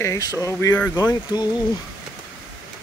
Okay, so we are going to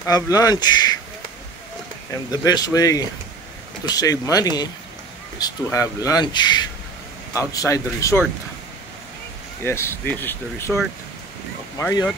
have lunch. And the best way to save money is to have lunch outside the resort. Yes, this is the resort of Marriott.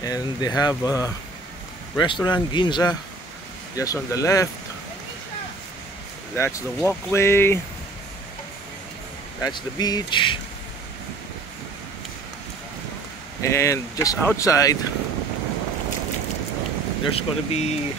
And they have a restaurant, Ginza, just on the left. That's the walkway. That's the beach. And just outside, there's to be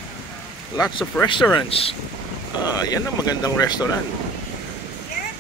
lots of restaurants. Ah, yan ang magandang restaurant.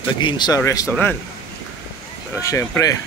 The Ginza restaurant. Pero syempre,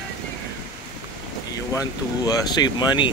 you want to uh, save money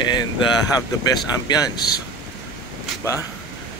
and uh, have the best ambience. Diba?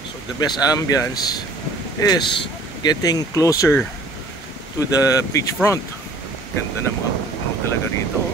So the best ambience is getting closer to the beachfront. Ganda na mga puno talaga rito.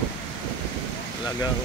Talagang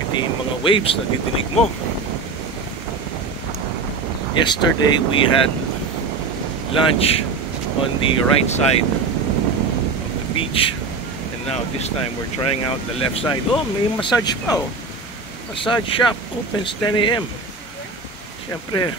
ito yung mga waves na didinig mo. Yesterday we had lunch on the right side of the beach and now this time we're trying out the left side. Oh, may massage pa oh. Massage shop opens 10 a.m. Siyempre,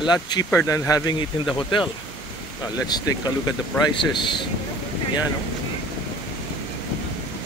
a lot cheaper than having it in the hotel. Now, let's take a look at the prices. Yan oh.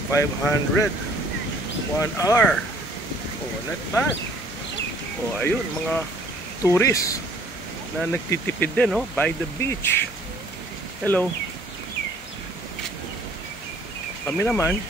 500 one hour. Oh, not bad. Oh, ayun, mga tourists na nagtitipid din, oh, by the beach. Hello. Kami naman,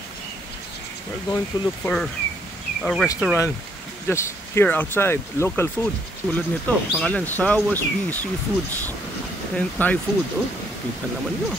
we're going to look for a restaurant just here outside, local food. Tulad nito, pangalan Sawas B Seafoods and Thai food. Oh, kita naman nyo.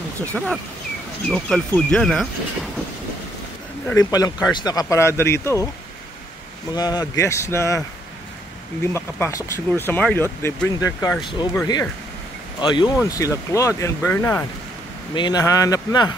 Ang sasarap. Local food yan, ha. Meron palang cars na kaparada rito. Oh. Mga guests na hindi makapasok siguro sa Marriott, they bring their cars over here. Ayun, sila Claude and Bernard. May nahanap na.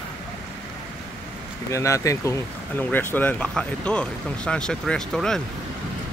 Tignan natin kung anong restaurant. Baka ito, itong Sunset Restaurant.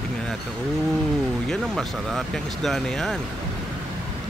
Tignan natin. Oh, yan ang masarap. Yung isda na yan.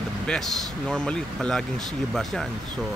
The best. Normally, palaging sea bass yan. So,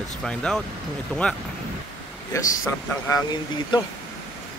let's find out kung ito nga. Yes, sarap ng hangin dito.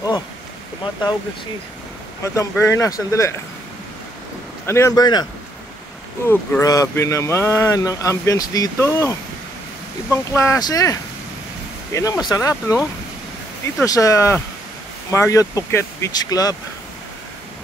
Oh, tumatawag si Madam Berna. Sandali. Ano yan, Berna? Oh, grabe naman ang ambience dito. Ibang klase. Yan ang masarap, no? Dito sa Marriott Phuket Beach Club,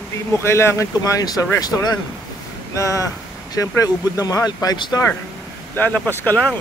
hindi mo kailangan kumain sa restaurant na siyempre ubod na mahal, 5 star. Lalapas ka lang.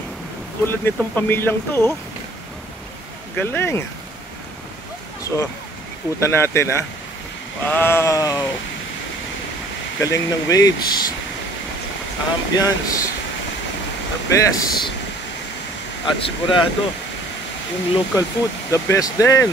Tulad nitong pamilyang to, oh. Galing. So, ikutan natin ha. Wow. Galing ng waves. Ambience. The best. At sigurado, yung local food, the best din.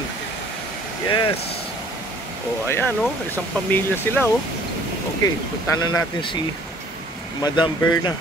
Yes. Oh, ayan oh, isang pamilya sila oh. Okay, punta na natin si Madam Berna.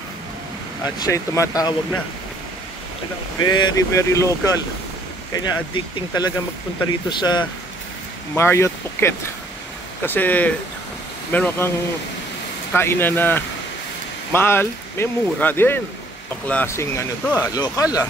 At siya'y tumatawag na. Very, very local. Kanya addicting talaga magpunta rito sa Marriott Phuket. Kasi meron kang kainan na mahal, may mura din. Ang klaseng ano to ah, local ah.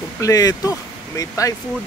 Kompleto. May Thai food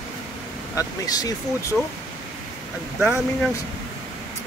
at may seafoods oh. Ang dami niyang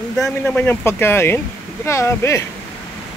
ang dami naman yung pagkain. Grabe.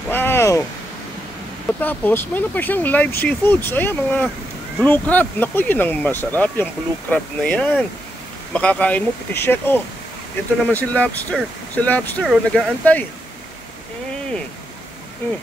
Wow. Tapos, meron pa siyang live seafoods. Ayan, mga Blue crab. Naku, yun ang masarap. Yung blue crab na yan. Makakain mo, pitishet. Oh, ito naman si lobster. Si lobster, oh, nag-aantay. Mm. Mm.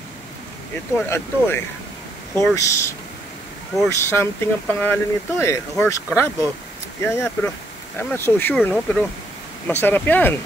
Ito, ito eh. Horse. Horse something ang pangalan nito eh. Horse crab, oh. Yeah, yeah, pero I'm not so sure, no? Pero masarap yan.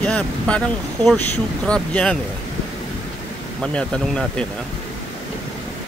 Yeah, parang horseshoe crab yan eh. Mamaya tanong natin, ha?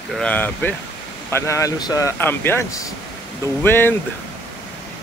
Grabe panalo sa ambience the wind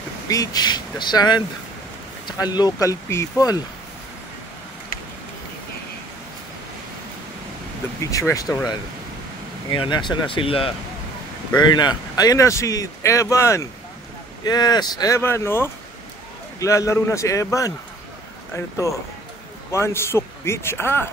the beach, the sand at saka local people. The beach restaurant. Ngayon nasa na sila? Berna. Ayun na si Evan. Yes Evan no naglalaro na si Evan. Ano to? One Suk Beach. Ah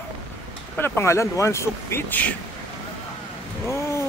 pala pangalan. One Suk Beach. oh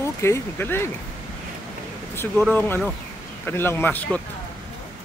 okay galing ito siguro ang ano kanilang mascot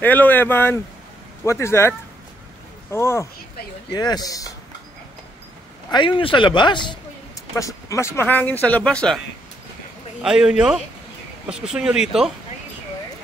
Hello, Evan. What is that? Oh, yes. Ayaw nyo sa labas? Mas, mas mahangin sa labas ah. Ayaw nyo? Mas gusto nyo rito?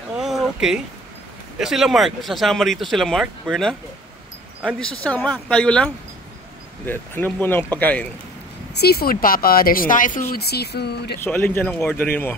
Oh, okay. Eh sila Mark, sasama rito sila Mark, Berna? Ah, hindi sasama, tayo lang. Ano mo ng pagkain? Seafood, Papa. There's Hmm. Thai food, seafood. So alin dyan ang orderin mo?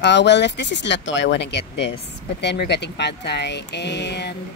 Uh, well, if this is Lato, I want to get this. But then we're getting pad Thai and...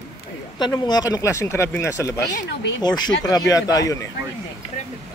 Tanong mo nga kung klaseng crab yung nasa labas. Ayan, no, babe. Horseshoe crab yan, yata diba? yun eh. Or hindi?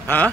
Ha?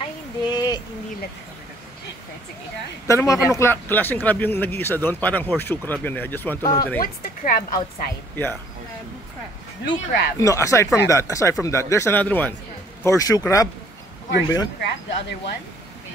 Ay, hindi. Hindi Lato. Tanong mo nga kung kla- klaseng crab yung nag-iisa doon. Parang horseshoe crab yun eh. I just want to know Uh, the name. what's the crab outside? Yeah. Blue crab. No, aside from that, aside from that, there's another one. Horseshoe crab. Yun ba yun? crab, the other one?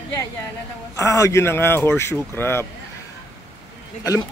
Yeah, yeah, another one. Ah, yun na nga, horseshoe crab. Alam,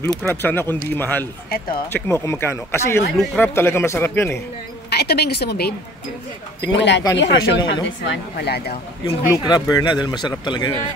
blue crab sana kung di mahal. Ito. Check mo kung magkano. Kasi yung blue crab talaga masarap yun eh. Ah, ito ba yung gusto mo, babe? Tingnan mo Wala. kung magkano You have, presyo don't ng have ano. this one? Wala daw. Yung blue crab, Berna, dahil masarap talaga yun eh.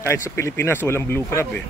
Kahit sa Pilipinas, walang blue crab eh.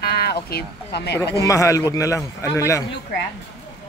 Ah, okay. Kamaya. Pero kung mahal, wag na lang. How Ano much lang. blue crab?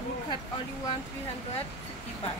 Blue crab only one 350 baht.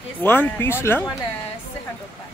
This, One uh, piece lang? One uh, 700 baht.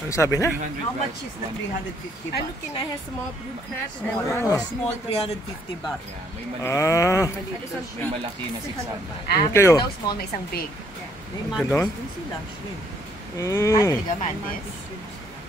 Ano sabi niya? How much is the 350 I baht? looking I have small blue crab. Small, Small. small 350 baht. Ah, This one big. malaki na 600. Ah, Okay, oh. may daw small, may isang big. May Ganon? mantis din sila, shrimp. Ah, mm. talaga, mantis?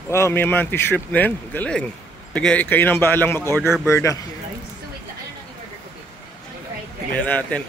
Wow, may mantis shrimp din. Galing. Sige, kayo nang bahalang mag-order, Berna. So wait lang, ano nang in-order ko, babe? Tingnan natin.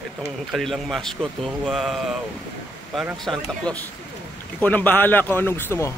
Itong kanilang mascot, oh. Wow. Parang Santa Claus. Ikaw nang bahala kung anong gusto mo.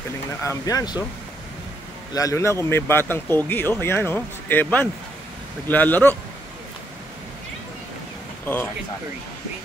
Galing ng ambience, oh. Lalo na kung may batang pogi, oh. Ayan, oh. Si Evan. Naglalaro. Oh.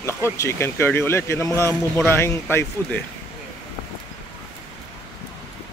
Nako, chicken curry ulit. Yan ang mga mumurahing Thai food, eh.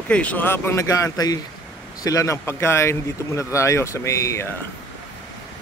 Okay, so habang nag-aantay sila ng pagkain, dito muna tayo sa may ah,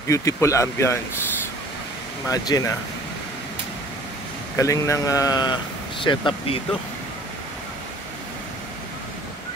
beautiful ambience. Imagine ah. Galing ng ah, setup dito.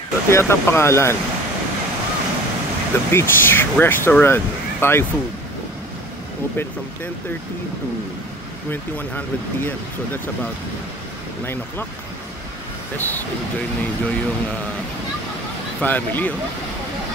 Ito yata ang pangalan. The Beach Restaurant Thai Food. Open from 10.30 to 2100 p.m. So that's about 9 o'clock. Yes, enjoy na enjoy yung ah, family. Oh.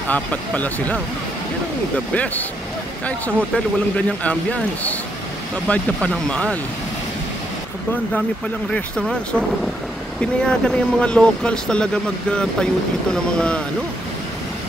Apat pala sila. Oh. Yan ang the best. Kahit sa hotel, walang ganyang ambience. Babayad ka pa ng mahal. Aba, ang dami palang restaurant. So, pinayagan na yung mga locals talaga magtayo dito ng mga ano,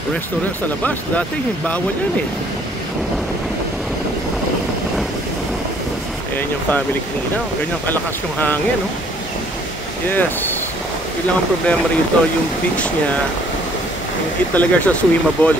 restaurant sa labas. Dati, bawal yan eh. Ayan yung family kanina. Ganyan kalakas yung hangin, no? Yes. Yun lang ang problema rito. Yung beach niya, hindi talaga siya swimmable.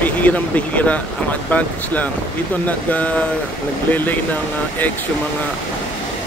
Bihirang bihira. Ang advantage lang. Dito nag, uh, naglelay ng uh, eggs yung mga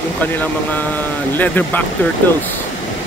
yung kanilang mga leatherback turtles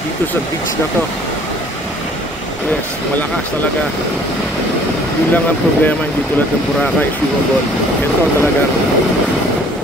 dito sa beach na to. Yes, malakas talaga. Yun lang ang problema, hindi tulad ng Boracay, swimmable. Ito talaga,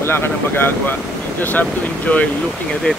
wala ka nang magagawa. You just have to enjoy looking at it.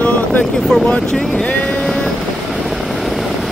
So thank you for watching and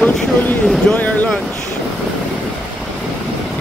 we'll surely enjoy our lunch.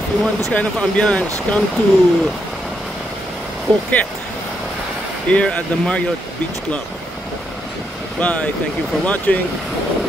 If you want this kind of ambience, come to Phuket here at the Marriott Beach Club. Bye, thank you for watching.